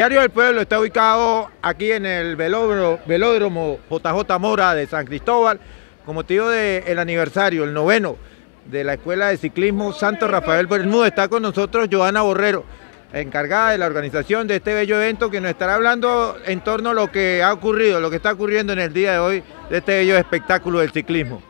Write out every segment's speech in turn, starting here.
Diario del Pueblo está ubicado aquí en el velódromo, JJ Mora de San Cristóbal con motivo del aniversario, el noveno de la Escuela de Ciclismo Santo Rafael Bermúdez. Está con nosotros Joana Borrero, encargada de la organización de este bello evento que nos estará hablando en torno a lo que ha ocurrido, lo que está ocurriendo en el día de hoy de este bello espectáculo del ciclismo.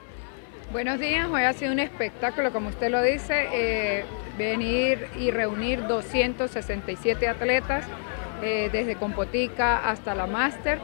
Buenos días, hoy ha sido un espectáculo, como usted lo dice, eh, venir y reunir 267 atletas eh, desde Compotica hasta la Máster.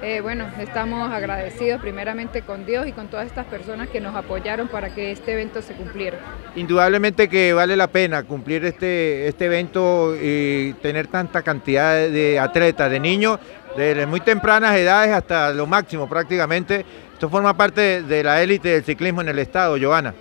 Eh, bueno, estamos agradecidos primeramente con Dios y con todas estas personas que nos apoyaron para que este evento se cumpliera. Indudablemente que vale la pena cumplir este, este evento y tener tanta cantidad de atletas, de niños, desde muy tempranas edades hasta lo máximo prácticamente. Esto forma parte de la élite del ciclismo en el estado, Joana.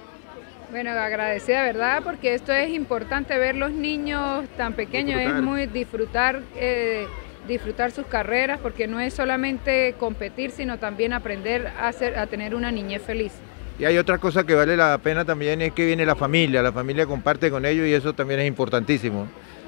Bueno, agradecida, ¿verdad? Porque esto es importante ver los niños tan pequeños, es muy disfrutar, eh, disfrutar sus carreras, porque no es solamente competir, sino también aprender a, a tener una niñez feliz. Y hay otra cosa que vale la pena también, es que viene la familia, la familia comparte con ellos y eso también es importantísimo.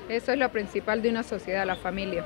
Eso es lo principal de una sociedad, la familia.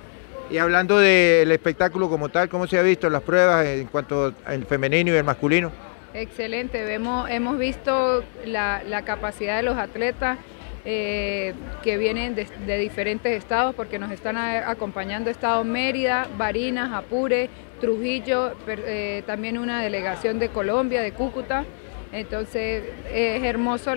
Y hablando del espectáculo como tal, ¿cómo se ha visto las pruebas en cuanto al femenino y el masculino? Excelente, Vemos, hemos visto la, capacidad de los atletas eh, que vienen de, diferentes estados porque nos están acompañando Estado Mérida, Barinas, Apure, Trujillo, eh, también una delegación de Colombia, de Cúcuta. Entonces es hermoso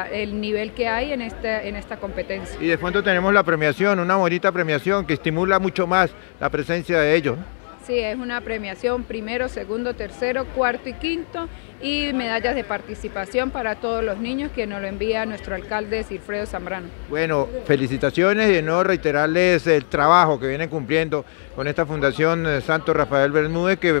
el nivel que hay en esta, en esta competencia. Y de fondo tenemos la premiación, una bonita premiación que estimula mucho más la presencia de ellos. Sí, es una premiación primero, segundo, tercero, cuarto y quinto y medallas de participación para todos los niños que nos lo envía nuestro alcalde Silfredo Zambrano. Bueno, felicitaciones y de nuevo reiterarles el trabajo que vienen cumpliendo con esta Fundación eh, Santo Rafael Bermúdez que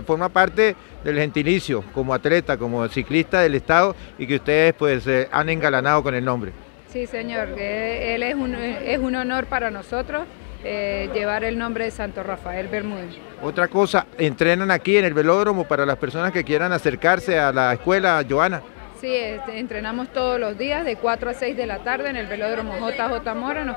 forma parte del gentilicio como atleta, como ciclista del Estado y que ustedes pues eh, han engalanado con el nombre. Sí, señor, él es un, es un honor para nosotros eh, llevar el nombre de Santo Rafael Bermúdez. Otra cosa, entrenan aquí en el velódromo para las personas que quieran acercarse a la escuela, Joana. Sí, este, entrenamos todos los días de 4 a 6 de la tarde en el velódromo JJ Mora, nos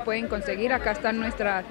pueden conseguir, acá están nuestras,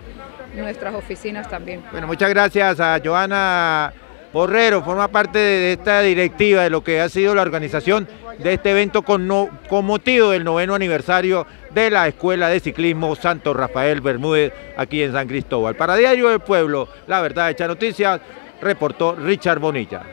nuestras oficinas también. Bueno, muchas gracias a Joana Borrero, forma parte de esta directiva de lo que ha sido la organización de este evento con, con motivo del noveno aniversario de la Escuela de Ciclismo Santo Rafael Bermúdez aquí en San Cristóbal. Para Diario del Pueblo, La Verdad Hecha Noticias, reportó Richard Bonilla.